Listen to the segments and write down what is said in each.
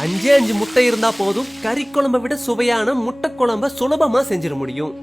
அஞ்சே அஞ்சு முட்டை இருந்தா போதும். கறி குழம்பை விட சுவையான முட்டை குழம்ப சுலபமா செஞ்சிட முடியும்.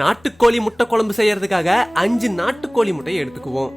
நாட்டுக்கோழி முட்டை குழம்பு செய்யறதுக்காக அஞ்சு நாட்டுக்கோழி முட்டையை எடுத்துக்குவோம்.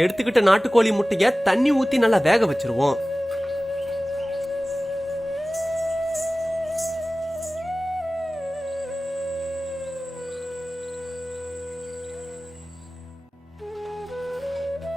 எடுத்துக்கிட்ட நாட்டுக்கோழி முட்டைய தண்ணி ஊத்தி நல்லா வேக வச்சிருவோம்.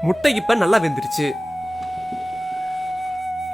முட்டை இப்ப நல்லா வெந்துருச்சு.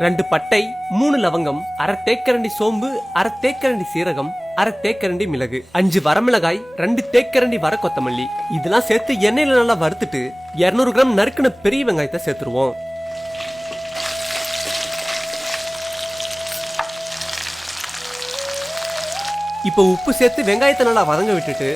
ரெண்டு பட்டை மூணு லவங்கம் அரை தேக்கரண்டி சோம்பு அரை தேக்கரண்டி சீரகம் அரை தேக்கரண்டி மிளகு அஞ்சு வரமிளகாய் ரெண்டு தேக்கரண்டி வர கொத்தமல்லி. இதெல்லாம் சேர்த்து எண்ணெயில நல்லா வறுத்துட்டு 200 கிராம் நறுக்கின பெரிய வெங்காயத்தை சேர்த்துருவோம். இப்போ உப்பு சேர்த்து வெங்காயத்தை நல்லா வதங்க விட்டுட்டு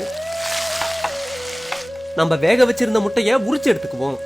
நம்ம வேக வச்சிருந்த முட்டையை உரிச்சு எடுத்துக்குவோம்.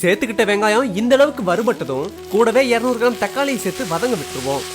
சேர்த்துக்கிட்ட வெங்காயம் இந்த அளவுக்கு வறுபட்டதும் கூடவே 200 கிராம் தக்காளியை சேர்த்து வதங்க விட்டுருவோம்.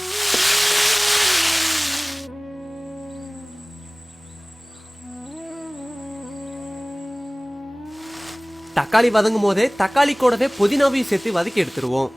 தக்காளி வதங்கும் போதே தக்காளி கூடவே புதினாவையும் சேர்த்து வதக்கி எடுத்துருவோம்.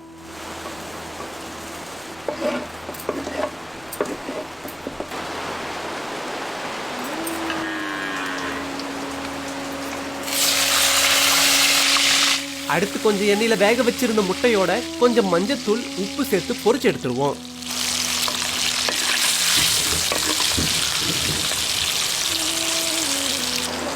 அடுத்து கொஞ்சம் எண்ணெயில் வேக வச்சிருந்த முட்டையோட கொஞ்சம் மஞ்சத்தூள் உப்பு சேர்த்து பொறிச்சு எடுத்துருவோம்.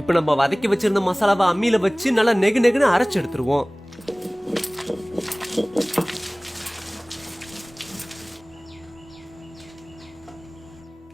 இப்போ நம்ம வதக்கி வச்சிருந்த மசாலாவை அம்மியில் வச்சு நல்லா நெகு நெகுன்னு அரைச்சி எடுத்துருவோம்.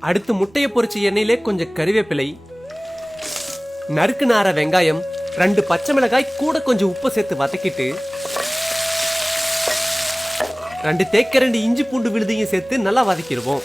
அடுத்து முட்டையை பொறிச்ச எண்ணெயிலே கொஞ்சம் கறிவேப்பிலை நறுக்கு நார வெங்காயம் ரெண்டு பச்சை மிளகாய் கூட கொஞ்சம் உப்பு சேர்த்து வதக்கிட்டு ரெண்டு தேக்கரண்டி இஞ்சி பூண்டு விழுதையும் சேர்த்து நல்லா வதக்கிடுவோம்.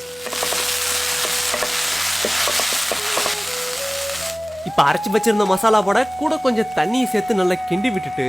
இப்ப அரைச்சு வச்சிருந்த மசாலாவோட கூட கொஞ்சம் தண்ணியை சேர்த்து நல்லா கிண்டி விட்டுட்டு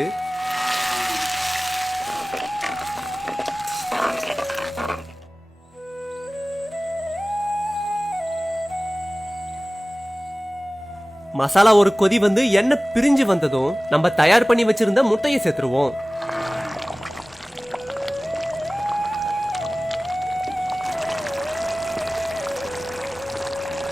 மசாலா ஒரு கொதி வந்து எண்ணெய் பிரிஞ்சு வந்ததும் நம்ம தயார் பண்ணி வச்சிருந்த முட்டையை சேர்த்துருவோம்.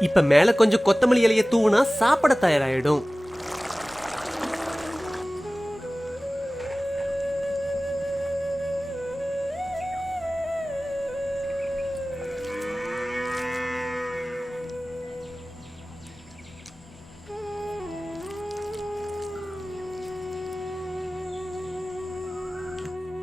இப்ப மேல கொஞ்சம் கொத்தமல்லி இலைய தூவுனா சாப்பிட தயாராயிடும்.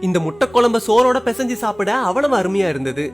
இந்த முட்டை குழம்ப சோறோட பிசைஞ்சு சாப்பிட அவ்வளவு அருமையா இருந்தது.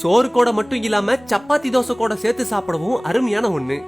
சோறு கூட மட்டும் இல்லாம சப்பாத்தி தோசை கூட சேர்த்து சாப்பிடவும் அருமையான ஒண்ணு.